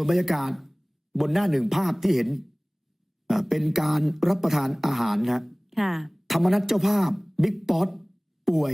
ส่วนบรรยากาศบนหน้าหนึ่งภาพที่เห็นเอ่อเป็นการรับประทานอาหารนะค่ะธรรมนัตเจ้าภาพบิ๊กป๊อตป่วย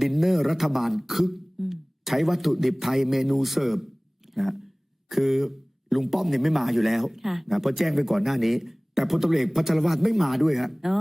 ดินเนอร์รัฐบาลคึกอืมใช้วัตถุดิบไทยเมนูเสิร์ฟนะคือลุงป้อมเนี่ยไม่มาอยู่แล้วค่ะนะเพราะแจ้งไปก่อนหน้านี้ แต่พลตำรวจเอกพัชรวาทไม่มาด้วยฮะอ๋อ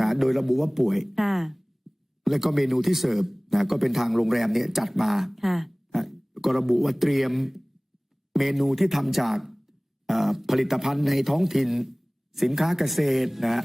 นะโดยระบุว่าป่วยค่ะแล้วก็เมนูที่เสิร์ฟนะก็เป็นทางโรงแรมเนี่ยจัดมาค่ะนะก็ระบุว่าเตรียม เมนูที่ทำจากเอ่อผลิตภัณฑ์ในท้องถิ่นสินค้าเกษตรนะฮะ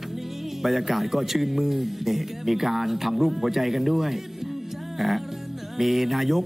บรรยากาศก็ชื่นมื่นนี่มีการทำรูปหัวใจกันด้วยนะฮะมีนายก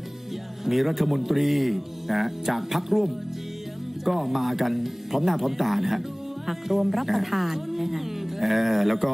มีรัฐมนตรีนะฮะจากพักร่วม ก็มากันพร้อมหน้าพร้อมตานะฮะผักรวมรับประทานนะคะเออแล้วก็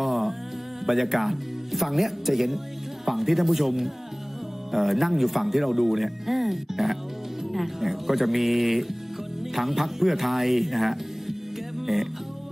บรรยากาศฝั่งเนี้ยจะเห็นฝั่งที่ท่านผู้ชมเอ่อนั่งอยู่ฝั่งที่เราดูเนี่ยอ่านะฮะค่ะเนี่ยก็จะมี ทั้งพักเพื่อไทยนะฮะเนี่ย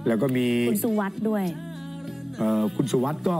แล้วก็มีคุณสุวัสด์ด้วย เอ่อคุณสุวัสด์ก็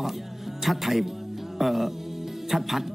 ชาติไทยเอ่อชาติพัฒน์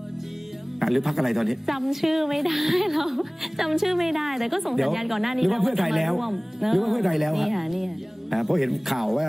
อะหรือพักอะไรตอนนี้ จำชื่อไม่ได้หรอกจำชื่อไม่ได้ แต่ก็ส่งเดี๋สัยวญญาณก่อนหน้านี้หรือว่าเพื่อไทยแล้วจะมาร่มหรือว่าเพื่อไทยแล้วนี่ฮะค่ะนี่ค่ะนะเพราะเห็นข่าวว่า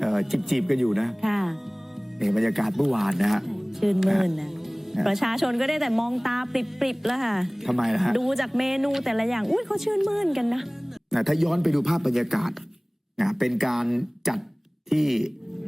เอ่อจีบๆกันอยู่นะค่ะ เนี่ยบรรยากาศเมื่อวานนะฮะ ชื่นมื่นนะนะ ประชาชนก็ได้แต่มองตาปริบๆแล้วค่ะทำไมล่ะฮะดูจากเมนูแต่ละอย่างอุ้ยเขาชื่นมื่นกันนะนะถ้าย้อนไปดูภาพบรรยากาศนะเป็นการจัดที่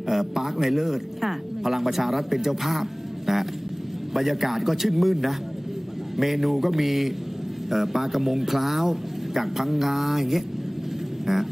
เอ่อปาร์คในเลิศค่ะพลังประชารัฐเป็นเจ้าภาพนะฮะบรรยากาศก็ชื่นมื่นนะ เมนูก็มีเอ่อปลากระมงพร้าวจากพังงาอย่างเงี้ยนะ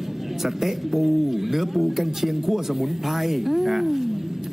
สเต๊ะปู เนื้อปูกันเชียงคั่วสมุนไพรอืนะม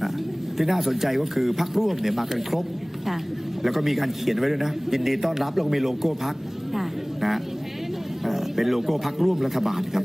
อะที่น่าสนใจก็คือพักร่วมเนี่ยมากันครบ ค่ะแล้วก็มีการเขียนไว้ด้วยนะยินดีต้อนรับแล้วก็มีโลโก้พักค่ะนะฮะเอ่อเป็นโลโก้พักร่วมรัฐบาลครับ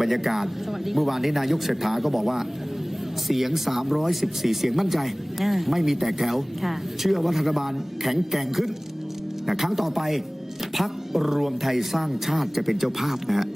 บรรยากาศเมื่อวานนี้นายกเศรษฐาก็บอกว่าเสียง 314 เสียงมั่นใจ อ่าไม่มีแตกแถว ค่ะ เชื่อว่ารัฐบาลแข็งแกร่งขึ้นนะครั้งต่อไปพักรวมไทยสร้างชาติจะเป็นเจ้าภาพนะฮะ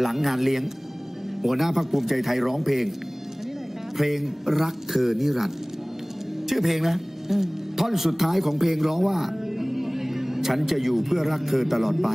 หลังงานเลี้ยง หัวหน้าพักภูมิใจไทยร้องเพลง เพลงรักเธอนิรันดร์ ชื่อเพลงนะอืมท่อนสุดท้ายของเพลงร้องว่า ฉันจะอยู่เพื่อรักเธอตลอดไป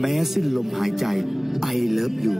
แม้สิ้นลมหายใจ I love you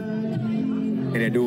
เดี๋ยวดู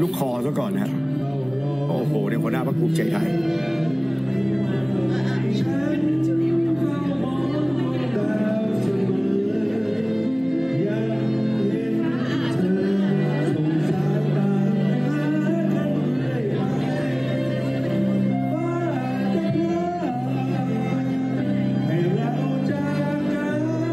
ลูกคอซะก่อนนะฮะโอ้โหเนี่ยหัวหน้าพักภูมิใจไทย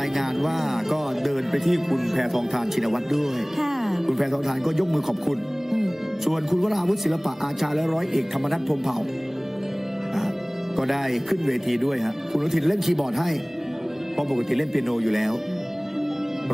รายงานว่าก็เดินไปที่คุณแพทองทานชินวัตรด้วย ค่ะคุณแพทองทานก็ยกมือขอบคุณ อืมส่วนคุณวราวุฒิศิลปะอาชาและร้อยเอกธรรมนัฐพรหมเผ่าอ่าก็ได้ขึ้นเวทีด้วยฮะคุณอนุทินเล่นคีย์บอร์ดให้เพราะปกติเล่นเปียโนอยู่แล้ว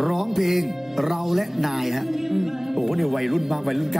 ร้องเพลงเราและนายฮะ อืมโอ้โหเนี่ยวัยรุ่นมากวัยรุ่น 90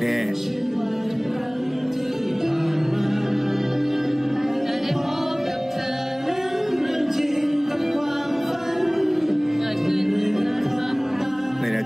เนี่ย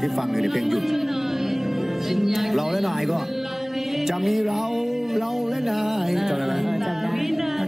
ที่ฟังอยู่ในเพลงหยุดช่วยหน่อยเป็นอย่างเราและนายก็ จะมีเราเราและนายจำได้ไหมเออจำได้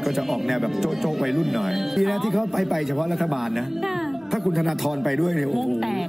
ก็จะออกแนวแบบโจ๊ะโจ๊ะวัยรุ่นหน่อยทีแรกที่เขาไปไปเฉพาะรัฐบาลนะค่ะถ้าคุณธนาธรไปด้วยเนี่ยโอ้วโหงแตก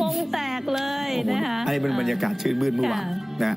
วงแตกเลยนะคะอันนี้เป็นบรรยากาศชื่นมื่นเมื่อวานค่ะนะ